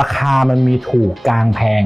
ราคามันมีถูกกลางแพง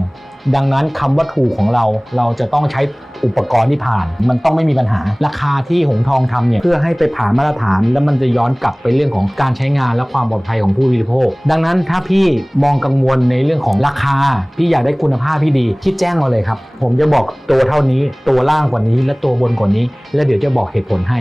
ดังนั้นคำว่าถูกของเราเราจะต้องใช้อุปกรณ์ที่ผ่าน มันต้องไม่มีปัญหา ราคาที่หงทองทำเนี่ยเพื่อให้ไปผ่านมาตรฐาน แล้วมันจะย้อนกลับไปเรื่องของการใช้งานและความปลอดภัยของผู้บริโภค ดังนั้นถ้าพี่มองกังวลในเรื่องของราคา พี่อยากได้คุณภาพที่ดีคิดแจ้งมาเลยครับ ผมจะบอกตัวเท่านี้ตัวล่างกว่านี้และตัวบนกว่านี้ แล้วเดี๋ยวจะบอกเหตุผลให้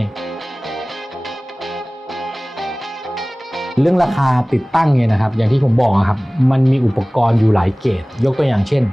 เรื่องราคาติดตั้งเนี่ยนะครับ อย่างที่ผมบอกครับ มันมีอุปกรณ์อยู่หลายเกรดยกตัวอย่างเช่น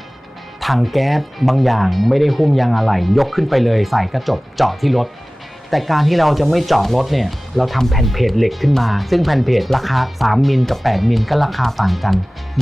ถังแก๊สบางอย่างไม่ได้หุ้มยางอะไหล่ยกขึ้นไปเลยใส่กระจกเจาะที่รถ แต่การที่เราจะไม่เจาะรถเนี่ยเราทำแผ่นเพจเหล็กขึ้นมา ซึ่งแผ่นเพจราคา 3 มิลกับ 8 มิลก็ราคาต่างกัน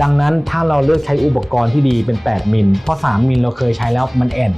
ดังนั้นถ้าเราเลือกใช้อุปกรณ์ที่ดีเป็น 8 มิลเพราะ 3 มิลเราเคยใช้แล้วมันแอน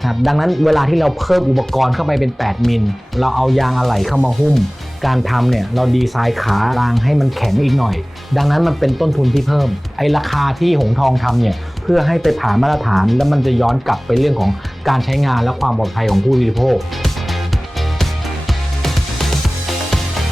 นะครับดังนั้นเวลาที่เราเพิ่มอุปกรณ์เข้าไปเป็น 8 มิลเราเอายางอะไหล่เข้ามาหุ้ม การทำเนี่ยเราดีไซน์ขารางให้มันแข็งอีกหน่อย ดังนั้นมันเป็นต้นทุนที่เพิ่ม ไอ้ราคาที่หงทองทำเนี่ยเพื่อให้ไปผ่านมาตรฐาน แล้วมันจะย้อนกลับไปเรื่องของการใช้งานและความปลอดภัยของผู้บริโภค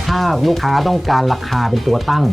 ถ้าลูกค้าต้องการราคาเป็นตัวตั้ง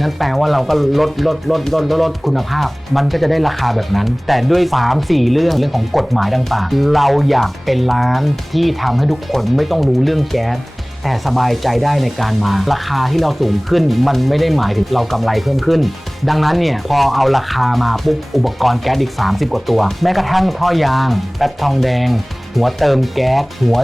นั่นแปลว่าเราก็ลดลดลดลดลดลดคุณภาพ มันก็จะได้ราคาแบบนั้น แต่ด้วย 3-4 เรื่องเรื่องของกฎหมายต่างๆ เราอยากเป็นร้านที่ทำให้ทุกคนไม่ต้องรู้เรื่องแก๊ส แต่สบายใจได้ในการมา ราคาที่เราสูงขึ้น มันไม่ได้หมายถึงเรากำไรเพิ่มขึ้น ดังนั้นเนี่ยพอเอาราคามาปุ๊บอุปกรณ์แก๊สอีก 30 กว่าตัว แม้กระทั่งท่อยางแป๊บทองแดง หัวเติมแก๊สหัว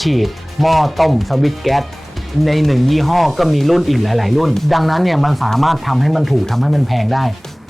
ฉีด หม้อต้มสวิตช์แก๊สในหนึ่งยี่ห้อก็มีรุ่นอีกหลาย ๆ รุ่น ดังนั้นเนี่ยมันสามารถทำให้มันถูกทำให้มันแพงได้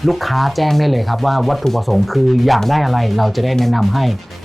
ลูกค้าแจ้งได้เลยครับว่าวัตถุประสงค์คืออยากได้อะไรเราจะได้แนะนำให้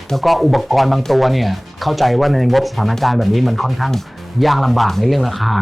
แล้วก็อุปกรณ์บางตัวเนี่ยเข้าใจว่าในงบสถานการณ์แบบนี้มันค่อนข้าง ยากลำบากในเรื่องราคา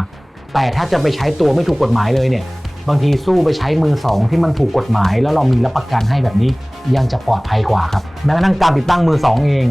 แต่ถ้าจะไปใช้ตัวไม่ถูกกฎหมายเลยเนี่ย บางทีสู้ไปใช้มือสองที่มันถูกกฎหมาย แล้วเรามีรับประกันให้แบบนี้ยังจะปลอดภัยกว่าครับแม้กระทั่งการติดตั้งมือสองเอง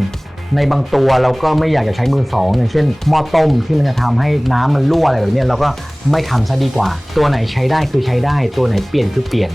ในบางตัวเราก็ไม่อยากจะใช้มือสองอย่างเช่นหม้อต้มที่มันจะทำให้น้ำมันรั่วอะไรแบบนี้เราก็ไม่ทำซะดีกว่า ตัวไหนใช้ได้คือใช้ได้ ตัวไหนเปลี่ยนคือเปลี่ยน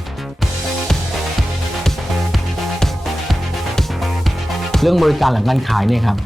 เรื่องบริการหลังการขายเนี่ยครับ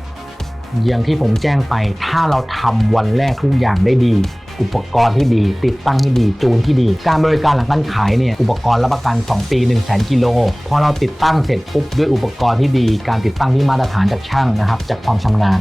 อย่างที่ผมแจ้งไปถ้าเราทำวันแรกทุกอย่างได้ดี อุปกรณ์ที่ดี ติดตั้งที่ดี จูนที่ดี การบริการหลังการขายเนี่ยอุปกรณ์รับประกัน 2 ปี 1 0 0 0 0แกิโลพอเราติดตั้งเสร็จปุ๊บด้วยอุปกรณ์ที่ดี การติดตั้งที่มาตรฐานจากช่างนะครับ จากความชำนาญ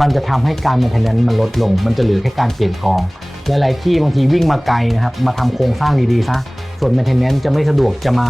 มันจะทำให้การมันเทนแนนมันลดลง มันจะเหลือแค่การเปลี่ยนกองหลายๆที่บางทีวิ่งมาไกลนะครับมาทำโครงสร้างดีๆซะส่วน maintenance จะไม่สะดวกจะมา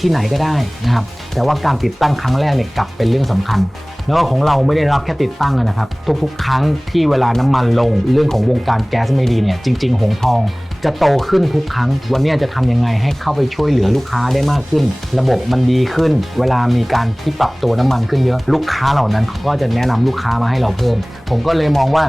ที่ไหนก็ได้นะครับแต่ว่าการติดตั้งครั้งแรกเนี่ยกลับเป็นเรื่องสำคัญ แล้วก็ของเราไม่ได้รับแค่ติดตั้งนะครับ ทุกๆ ครั้งที่เวลาน้ำมันลง เรื่องของวงการแก๊สไม่ดีเนี่ยจริง ๆ หงทองจะโตขึ้นทุกครั้ง วันนี้จะทำยังไงให้เข้าไปช่วยเหลือลูกค้าได้มากขึ้น ระบบมันดีขึ้น เวลามีการที่ปรับตัวน้ำมันขึ้นเยอะ ลูกค้าเหล่านั้นเขาก็จะแนะนำลูกค้ามาให้เราเพิ่ม ผมก็เลยมองว่า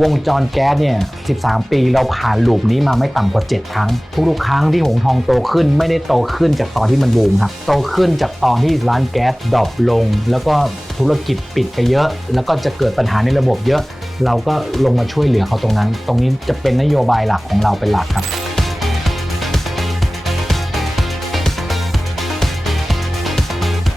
วงจรแก๊สเนี่ย 13 ปีเราผ่านลูปนี้มาไม่ต่ำกว่า 7 ครั้ง ทุกๆ ครั้งที่หงทองโตขึ้นไม่ได้โตขึ้นจากตอนที่มันบูมครับ โตขึ้นจากตอนที่ร้านแก๊สดรอปลง แล้วก็ธุรกิจปิดไปเยอะ แล้วก็จะเกิดปัญหาในระบบเยอะ เราก็ลงมาช่วยเหลือเขาตรงนั้น ตรงนี้จะเป็นนโยบายหลักของเราเป็นหลักครับ